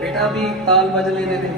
बेटा भी ताल बज लेने दे।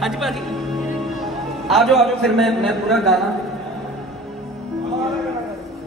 हाँ जी भाजी आ जाओ आ जाओ फिर मैं मैं पूरा गाना।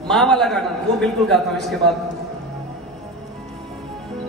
माँ वाला गाना वो बिल्कुल गाता हूँ इसके बाद।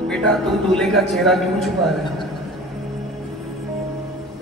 बेटा तू दूल्हे का चेहरा क्यों छुपा रहा है?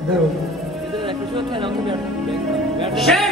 इधर हो। सदा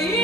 You.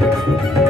Música